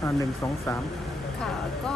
อ่าหนึ่งสองสามค่ะก็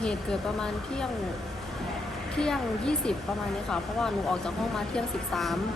เหตุเกิดประมาณเที่ยงเที่ยง 20 ประมาณนี้ค่ะ เพราะว่าหนูออกจากห้องมาเที่ยง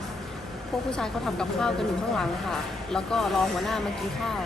13 พวกผู้ชายเขาทำกับข้าวกันอยู่ข้างหลังค่ะ แล้วก็รอหัวหน้ามากินข้าว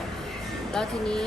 แล้วทีนี้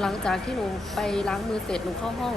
หลังจากที่หนูไปล้างมือเสร็จหนูเข้าห้อง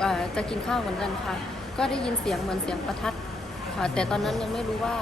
เออจะกินข้าวเหมือนกันค่ะ ก็ได้ยินเสียงเหมือนเสียงประทัดค่ะ แต่ตอนนั้นยังไม่รู้ว่า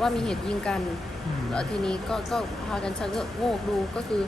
ว่ามีเหตุยิงกันอืมแล้วทีนี้ก็ก็พากันชะโงกดูก็คือ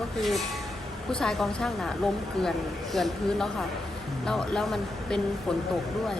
ก็คือ ผู้ชายกองช่างน่ะล้มเกลื่อนเกลื่อนพื้นแล้วค่ะ แล้วแล้วมันเป็นฝนตกด้วย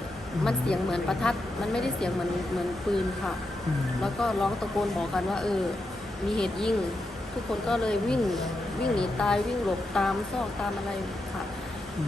มันเสียงเหมือนประทัด มันไม่ได้เสียงเหมือนเหมือนปืนค่ะอืมแล้วก็ร้องตะโกนบอกกันว่า เออ มีเหตุยิงทุกคนก็เลยวิ่งวิ่งหนีตายวิ่งหลบตามซอกตามอะไรค่ะ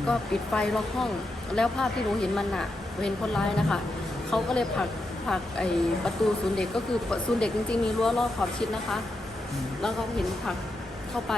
ก็ปิดไฟล็อกห้อง แล้วภาพที่หนูเห็นมันอะเห็นคนร้ายนะคะเขาก็เลยผลักผลักไอประตูศูนย์เด็กก็คือศูนย์เด็กจริงๆมีรั้วรอบขอบชิดนะคะอืมแล้วก็เห็นผลัก เข้าไป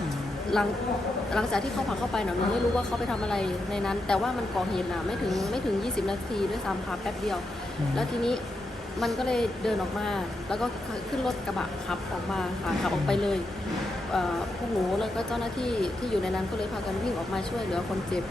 อืมหลังหลังจากที่เขาผลักเข้าไปเนาะหนูไม่รู้ว่าเขาไปทำอะไรในนั้น แต่ว่ามันก่อเหตุนะไม่ถึงไม่ถึง 20 นาทีด้วยซ้ำค่ะแป๊บเดียว แล้วทีนี้มันก็เลยเดินออกมา แล้วก็ขึ้นรถกระบะขับออกมาค่ะขับออกไปเลยเอ่อพวกหนูแล้วก็เจ้าหน้าที่ที่อยู่ในนั้นก็เลยพากันวิ่งออกมาช่วยเหลือคนเจ็บ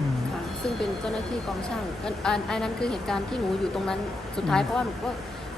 อืมค่ะซึ่งเป็นเจ้าหน้าที่กองช่างอันอันอันนั้นคือเหตุการณ์ที่หนูอยู่ตรงนั้นสุดท้ายอืมเพราะว่าหนูก็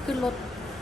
ขึ้นรถ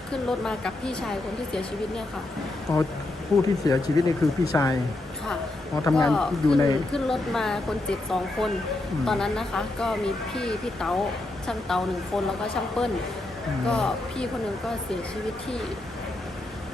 ขึ้นรถมากับพี่ชายคนที่เสียชีวิตเนี่ยค่ะอ๋อ ผู้ที่เสียชีวิตนี่คือพี่ชาย ค่ะอ๋อทำงานก็อยู่ใน ขึ้ขึ้นรถมาคนเจ็บสองคน อืม ตอนนั้นนะคะ ก็มีพี่พี่เต๋าช่างเต๋าหนึ่งคนแล้วก็ช่างเปิ้ล อืมก็พี่คนหนึ่งก็เสียชีวิตที่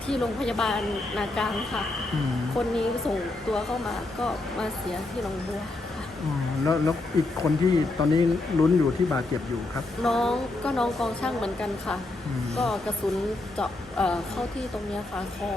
ที่โรงพยาบาลนากลางค่ะ อืมคนนี้ส่งตัวเข้ามาก็มาเสียที่หนองบัวค่ะอ๋อแล้วแล้วอีกคนที่ตอนนี้ลุ้นอยู่ที่บาดเจ็บอยู่ครับ น้องก็น้องกองช่างเหมือนกันค่ะ อืม ก็กระสุนเจาะเอ่อเข้าที่ตรงเนี้ยค่ะคอ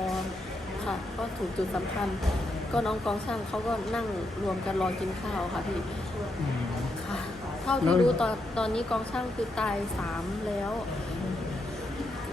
ค่ะ ก็ถูกจุดสำคัญ ก็น้องกองช่างเขาก็นั่งรวมกันรอกินข้าวค่ะพี่อืมค่ะ เท่าแล้ที่วรู้ตอนตอนนี้กองช่างคือตายสามแล้ว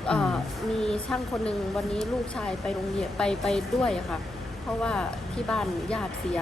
เอ่ออมีช่างคนหนึ่งวันนี้ลูกชายไปโรงเรียนไปไปด้วยอะค่ะ เพราะว่าที่บ้านญาติเสีย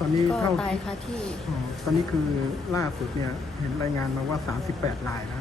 ตอนนี้ก็เท่าตายคาที่อ๋อตอนนี้คือล่าสุดเนี่ยเห็นรายงานมาว่า 38รายแล้ว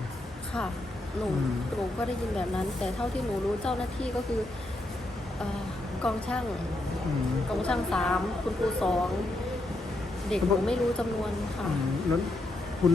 ค่ะ หนูอืม หนูก็ได้ยินแบบนั้น แต่เท่าที่หนูรู้เจ้าหน้าที่ก็คือ เอ่อกองช่างอืมกองช่างสามคุณครูสองเด็กหนูไม่รู้จำนวนค่ะอืมแล้วคุณ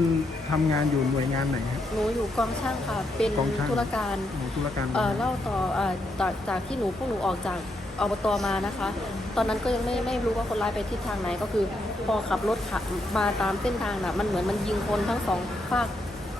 ทำงานอยู่หน่วยงานไหนครับ หนูอยู่กองช่างค่ะ เป็นกองช่าง ธุรการ หน่วยธุรการเอ่อเล่าต่อเอ่อจากจากที่หนูพวกหนูออกจากอบตมานะคะ ตอนนั้นก็ยังไม่ไม่รู้ว่าคนร้ายไปทิศทางไหนก็คือพอขับรถขับมาตามเส้นทางน่ะมันเหมือนมันยิงคนทั้งสองฝาก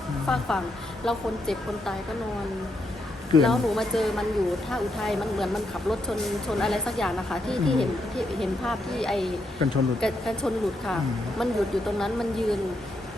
อืมฝากฝั่งแล้วคนเจ็บคนตายก็นอนเกลื่อนแล้วหนูมาเจอมันอยู่ท่าอุทัยมันเหมือนมันขับรถชนชนอะไรสักอย่างนะคะ ที่ที่อืมเห็นที่เห็นภาพที่ไอกันชนหลุดกระกันชนหลุดค่ะ อืม มันหยุดอยู่ตรงนั้นมันยืน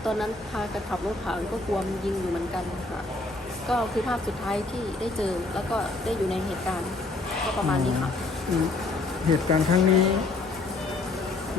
ตอนนั้นพากันขับรถผ่านก็กลัวมันยิงอยู่เหมือนกันค่ะ ก็คือภาพสุดท้ายที่ได้เจอแล้วก็ได้อยู่ในเหตุการณ์ก็ประมาณนี้ค่ะ อืมเหตุการณ์ครั้งนี้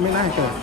ไม่น่าเกิด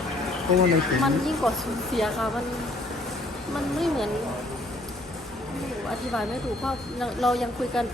เพราะว่าในสิ่งมันยิ่งกว่าสูญเสียค่ะ มัน มันไม่เหมือนไม่รู้ อธิบายไม่ถูกเพราะเราเรายังคุยกัน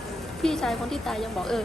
พี่ชายคนที่ตายยังบอกเออ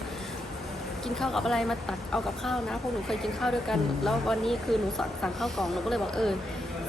กินข้าวกับอะไรมาตักเอากับข้าวนะพวกหนูเคยกินข้าวด้วยกัน แล้ววันนี้คือหนูสั่งสั่งข้าวกล่องหนูก็เลยบอกเออ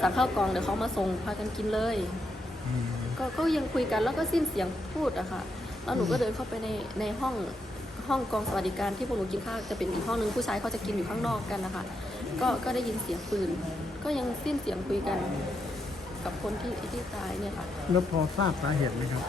สั่งข้าวกล่องเดี๋ยวเขามาส่งพากันกินเลยอืมก็ก็ยังคุยกันแล้วก็สิ้นเสียงพูดอะค่ะแล้วหนูก็เดินเข้าไปในในห้องห้องกองสวัสดิการที่พวกหนูกินข้าวจะเป็นอีกห้องหนึ่งผู้ชายเขาจะกินอยู่ข้างนอกกันนะคะก็ก็ได้ยินเสียงปืน ก็ยังสิ้นเสียงคุยกัน กับคนที่ที่ตายเนี่ยค่ะ แล้วพอทราบสาเหตุไหมครับ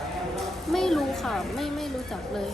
ไม่รู้ค่ะ ไม่ไม่รู้จักเลย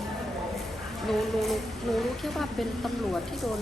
หนูหนูหนูรู้แค่ว่าเป็นตำรวจที่โดน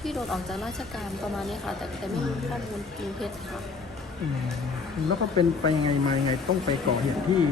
ที่โดนออกจากราชการประมาณนี้ค่ะ แต่แต่ไม่รู้ข้อมูลจริงเท็จค่ะ อืมแล้วก็เป็นไปยังไงมายังไงต้องไปก่อเหตุที่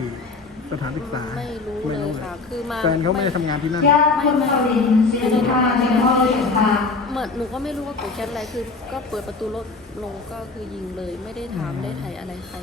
สถานศึกษาไม่รู้เลยค่ะ คือมาแฟนเขาไม่ได้ทำงานที่นั่น ญาติคุณปรินสิริภาในห้องสุขา เหมือนหนูก็ไม่รู้ว่าโกรธแค้นอะไรคือ ก็เปิดประตูรถลงก็คือยิงเลย ไม่ได้ถามอืมได้ไถ่ายอะไรใคร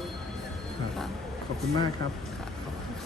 ครับ ค่ะ ขอบคุณมากครับค่ะ